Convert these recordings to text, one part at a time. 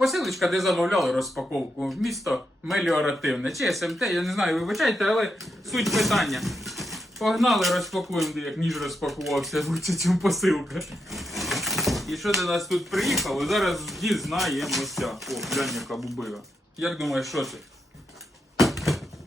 Посилочка, де замовляли розпаковку. Місто меліоративне. Чи СМТ, я не знаю, вибачайте, але суть питання. Погнали, розпакуємо, де як ніж розпакувався в цю посилку. І що до нас тут приїхало, зараз дізнаємося. О, глянь, яка бубила. Як думаєш, що це?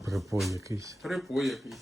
Припой якийсь. Припой якийсь.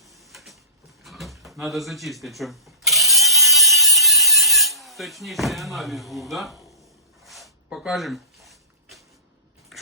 Надо зачистити, щоб. Точніший аналіз був, да? Покажем.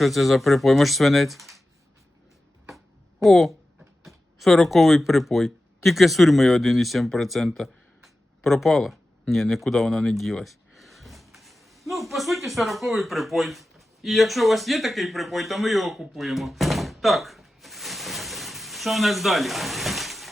Що це за припой? Може свинець? О! 40-й припой. Тільки сурми 1,7%. Пропала? Ні, нікуди вона не ділась. Ну, по суті, 40-й припой. І якщо у вас є такий припой, то ми його купуємо. Так. Що у нас далі?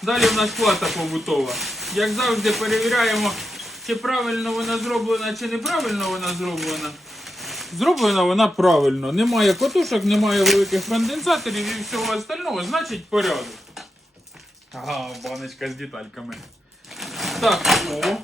Далі у нас плата побутова. Як завжди перевіряємо, чи правильно вона зроблена, чи неправильно вона зроблена. Зроблена вона правильно. Немає котушок, немає великих конденсаторів і всього остального, значить порядок. Ага, баночка з детальками. Так, о,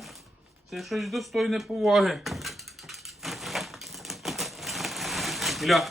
це щось достойне поваги. Гля.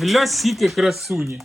Гля сіки красуні.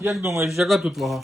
Як думаєш, яка тут вага?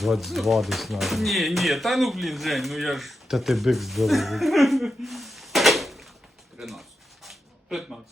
22 десь навіть. Ні, ні, та ну блін, Жень, ну я ж. Та ти бик здоровий. 13. 15.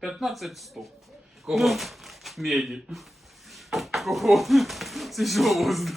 15 100. Кого? Ну, меді. Кого? Це що воздух?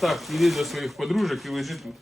Так, іди до своїх подружок і лежи тут.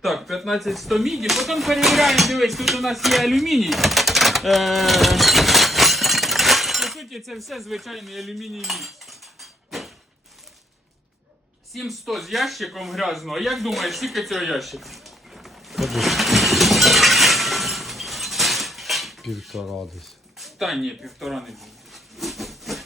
Так, 15 100 міді. Потім перевіряємо, дивись, тут у нас є алюміній. Е, По суті, це все звичайний алюміній мікс. 700 з ящиком грязного. Як думаєш, скільки цього ящика? Півтора десь. Та ні, півтора не буде.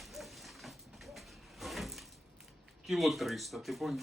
Кіло 300, ти поняв?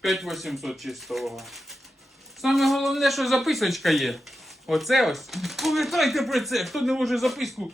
5800 чистого. Саме головне, що записочка є. Оце ось. Пам'ятайте про це, хто не може записку,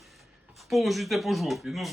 положите по жопі. Ну,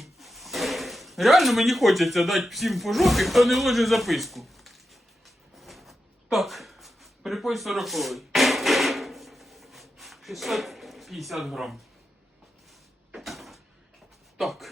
реально мені хочеться дати всім по жопі, хто не ложить записку. Так, припой 40 650 грам. Так.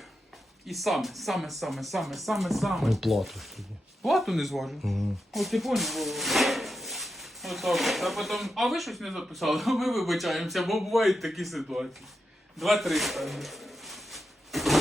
І саме, саме, саме, саме, саме, саме. Ну, плату тоді. Плату не зважу. Мгм. О, ти понял, Вова? Отак. А потім, а ви щось не записали? А ми вибачаємося, бо бувають такі ситуації. Два три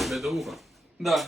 Для вуха. Да.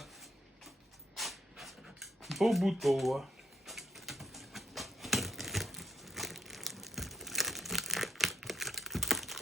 Побутова.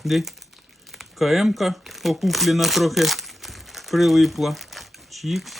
Де? КМ-ка окуплена трохи прилипла. Чікс.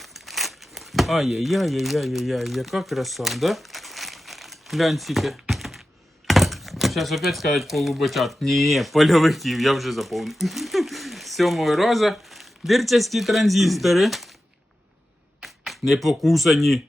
Ай-яй-яй-яй-яй-яй, яка краса, да? Глянь тільки. Зараз опять скажуть полубочат. Ні, польовиків, я вже заповнив. Сьомого разу. Дирчасті транзистори. Не покусані.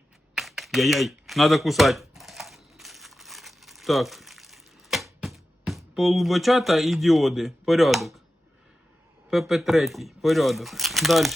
Яй-яй, надо кусати. Так. Полубочата і діоди. Порядок. ПП3. Порядок. Далі.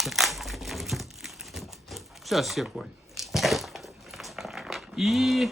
Зараз я понял. І.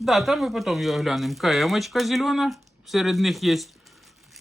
Да, там ми потім його глянемо. КМ-очка зелена. Серед них є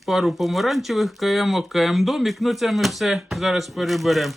пару помаранчевих КМ, КМ домік. Ну це ми все зараз переберемо.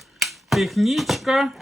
Технічка.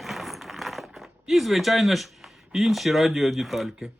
І, звичайно ж, інші радіодетальки.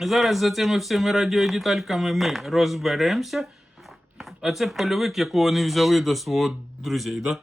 Зараз за цими всіми радіодетальками ми розберемося. А це польовик, якого вони взяли до свого друзей, да?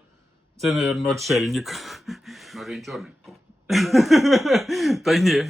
Це, мабуть, отшельник. Може він чорний. Та ні.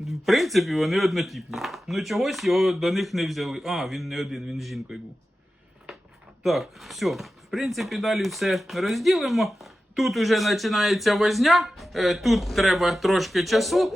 В принципі, вони однотипні. Ну чогось його до них не взяли. А, він не один, він з жінкою був. Так, все. В принципі, далі все розділимо. Тут уже починається возня, е, тут треба трошки часу.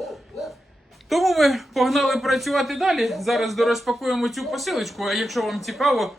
Тому ми погнали працювати далі. Зараз дорозпакуємо цю посилочку, а якщо вам цікаво,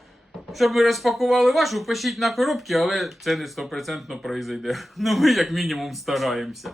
щоб ми розпакували вашу, пишіть на коробки, але це не стопроцентно пройде. Ну ми як мінімум стараємося.